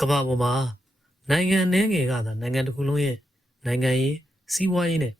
ကမ္ဘာပေါ်မှာနိုင်ငံနှဲငယ်ကသာနိုင်ငံတစ်ခုလုံးရဲ့နိုင်ငံရေးစီးပွားရေးနဲ့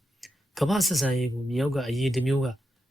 ကမ္ဘာဆက်ဆံရေးကိုမြေအောက်ကအရေးတစ်မျိုးက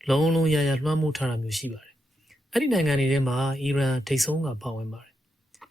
လုံးလုံးရရလွှမ်းမိုးထားတာမျိုးရှိပါတယ်။အဲ့ဒီနိုင်ငံတွေထဲမှာအီရန်ထိပ်ဆုံးကပါဝင်ပါတယ်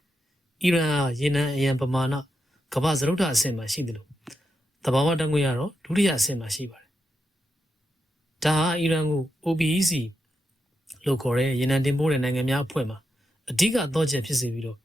။အီရန်ဟာရေနံအရန်ပမာဏကမ္ဘာစရုပ်ထအဆင့်မှာရှိတယ်လို့တဘာဝတန်ခွေကတော့ဒုတိယအဆင့်မှာရှိပါတယ်။ဒါဟာအီရန်ကို OPEC လို့ခေါ်တဲ့ရေနံတင်ပို့တဲ့နိုင်ငံများအဖွဲ့မှာအဓိကတော့ချက်ဖြစ်စေပြီးတော့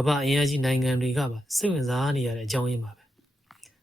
ကမ္ဘာအင်အားကြီးနိုင်ငံတွေကပါစိတ်ဝင်စားနေရတဲ့အကြောင်းရင်းပါပဲ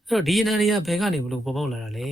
အဲ့တော့ဒီရေနံတွေကဘယ်ကနေဘလို့ပေါ်ပေါက်လာတာလဲ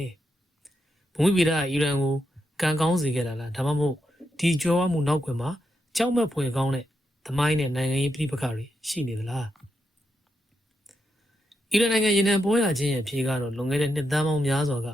ဘုံမိဗီဒကအီရန်ကိုကံကောင်းစေခဲ့တာလားဒါမှမဟုတ်ဒီကြွယ်ဝမှုနောက်ကွယ်မှာကြောက်မက်ဖွယ်ကောင်းတဲ့သမိုင်းနဲ့နိုင်ငံရေးပြည်ပခါတွေရှိနေသလားအီရန်နိုင်ငံရေနံပေါ်ရခြင်းရဲ့အဖြေကတော့လွန်ခဲ့တဲ့နှစ်သန်းပေါင်းများစွာက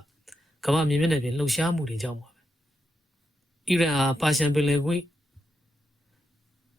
ကမ္ဘာမြေမျက်နှာပြင်လှုပ်ရှားမှုတွေကြောင့်ပါပဲအီရန်ဟာပါရှန်ပင်လယ်ကွေ့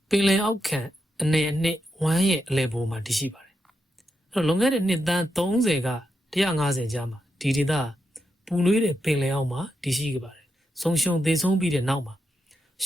ပင်လယ်အောက်ခံ အနေအနှစ်ဝမ်းရဲ့အလဲဘိုးမှာတည်ရှိပါတယ်။အဲ့တော့လွန်ခဲ့တဲ့နှစ်သန်း30က150ကျားမှာဒီဒေသပူနွေးတဲ့ပင်လယ်အောက်မှာတည်ရှိခဲ့ပါတယ်။ဆုံရှုံသေးဆုံးပြီးတဲ့နောက်မှာ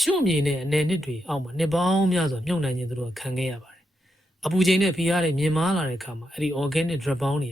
ရှုံမြေနဲ့အနေနှစ်တွေအောက်မှာနှစ်ပေါင်းများစွာမြုပ်နှံခြင်းတို့ခံခဲ့ရပါတယ်။အပူချိန်နဲ့ဖိအားတွေမြင့်မားလာတဲ့အခါမှာအဲ့ဒီ organic drop down တွေ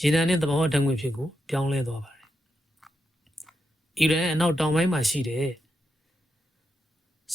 ရေနံနဲ့သဘာဝဓာတ်ငွေဖြစ်ကိုပြောင်းလဲသွားပါတယ်။အီရန်အနောက်တောင်ပိုင်းမှာရှိတဲ့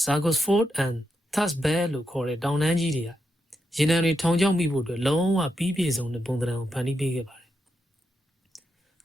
Sargosford and Thus Bear လို့ခေါ်တဲ့တောင်တန်းကြီးတွေကရေနံတွေထောင်ချောက်မိဖို့အတွက်လုံးဝပြီးပြည့်စုံတဲ့ပုံသဏ္ဍာန်ကိုဖန်တီးပေးခဲ့ပါတယ်။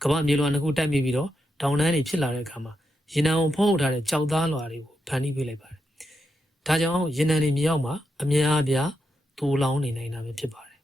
ကမ္ဘာမြေလွှာနှစ်ခုတိုက်မိပြီးတော့တောင်တန်းတွေဖြစ်လာတဲ့အခါမှာရေနံကိုဖုံးထုတ်ထားတဲ့ကြောက်သားလွှာတွေကိုဖန်တီးပေးလိုက်ပါတယ်။ဒါကြောင့်ရေနံတွေမြေအောက်မှာအများအပြားတိုးလောင်းနေနိုင်တာပဲဖြစ်ပါတယ်။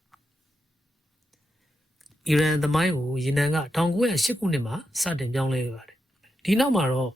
အီရန်သမိုင်းကိုရေနံက1908ခုနှစ်မှာစတင်ပြောင်းလဲခဲ့ပါတယ်။ဒီနောက်မှာတော့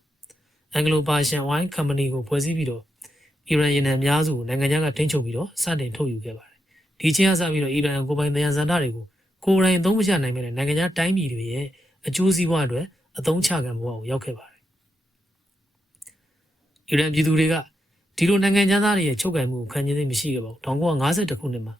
အင်္ဂလိုပါရှန်ဝိုင်းကုမ္ပဏီကိုဖွဲ့စည်းပြီးတော့ အီရန်ရေနံအများစုကိုနိုင်ငံခြားကထိန်းချုပ်ပြီးတော့စတင်ထုတ်ယူခဲ့ပါတယ်။ဒီချင်းအစပြီးတော့အီရန်ကိုယ်ပိုင်တရားစံတာတွေကိုကိုယ်တိုင်အသုံးမချနိုင်မဲ့နိုင်ငံခြားတိုင်းပြည်တွေရဲ့အကျိုးစီးပွားအတွက်အသုံးချခံဘဝကိုရောက်ခဲ့ပါတယ်။အီရန်ပြည်သူတွေကဒီလိုနိုင်ငံခြားသားတွေရဲ့ချုပ်ကိုင်မှုကိုခံကျင်သိမရှိခဲ့ပါဘူး။1952ခုနှစ်မှာ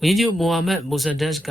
ဝင်းကျူမိုဟာမက်မိုဆဒက်စ်က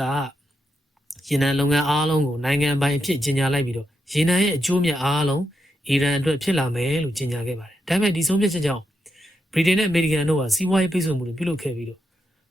ရေနံလုပ်ငန်းအားလုံးကိုနိုင်ငံပိုင်အဖြစ်ကြီးညာလိုက်ပြီးတော့ရေနံရဲ့အကျိုးမြတ်အားလုံး အီရန်အတွက်ဖြစ်လာမယ်လို့ကြေညာခဲ့ပါတယ်။ဒါပေမဲ့ဒီဆုံးဖြတ်ချက်ကြောင့်ဗြိတိန်နဲ့အမေရိကန်တို့ကစီးပွားရေးပိတ်ဆို့မှုတွေပြုလုပ်ခဲ့ပြီးတော့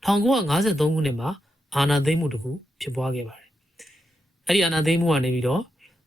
1953ခုနှစ်မှာအာဏာသိမ်းမှုတစ်ခုဖြစ်ပွားခဲ့ပါတယ်။အဲ့ဒီအာဏာသိမ်းမှုကနေပြီးတော့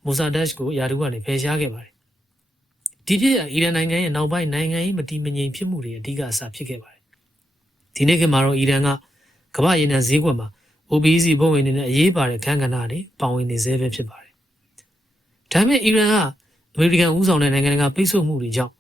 မိုဆာဒက်ကိုယာဒူကနေဖယ်ရှားခဲ့ပါတယ်။ဒီဖြစ်ရအီရန်နိုင်ငံရဲ့နောက်ပိုင်းနိုင်ငံရေးမတည်မငြိမ်ဖြစ်မှုတွေအဓိကအစဖြစ်ခဲ့ပါတယ်။ဒီနေ့ခေတ်မှာတော့အီရန်ကကမ္ဘာရေနံဈေးကွက်မှာ OPEC ဘုံဝင်နေတဲ့အရေးပါတဲ့ခန်းကဏ္ဍတွေပါဝင်နေသေးပဲဖြစ်ပါတယ်။ဒါပေမဲ့အီရန်က အမေရိကန်ဦးဆောင်တဲ့နိုင်ငံကပိတ်ဆို့မှုတွေကြောင့်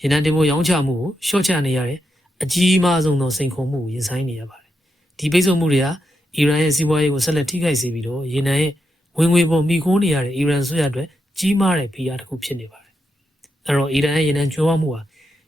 ရေနံတင်ပို့ရောင်းချမှုကိုရှော့ချနေရတဲ့အကြီးမားဆုံးသောစိန်ခေါ်မှုကိုရင်ဆိုင်နေရပါတယ်။ဒီပိတ်ဆို့မှုတွေဟာအီရန်ရဲ့စီးပွားရေးကိုဆက်လက်ထိခိုက်စေပြီးတော့ရေနံရဲ့ဝင်ငွေပေါ်မိခိုးနေရတဲ့အီရန်ဆိုရအတွက်ကြီးမားတဲ့ဖိအားတစ်ခုဖြစ်နေပါတယ်။အဲတော့အီရန်ရဲ့ရေနံကျွမ်းဝမှုဟာ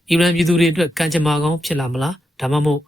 အီရန်ပြည်သူတွေအတွက်ကံကြမ္မာကောင်းဖြစ်လာမလားဒါမှမဟုတ်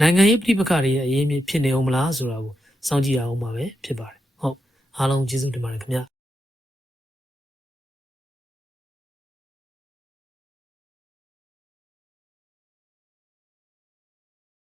နိုင်ငံရေးပြည်ပခါတွေရဲ့အရေးမြစ်ဖြစ်နေအောင်မလားဆိုတာကိုစောင့်ကြည့်ရအောင်ပါပဲဖြစ်ပါတယ်။ဟုတ်အားလုံးကျေးဇူးတင်ပါတယ်ခင်ဗျာ။